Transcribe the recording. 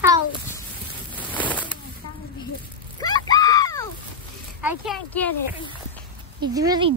house. Coco! I can't get it. He's really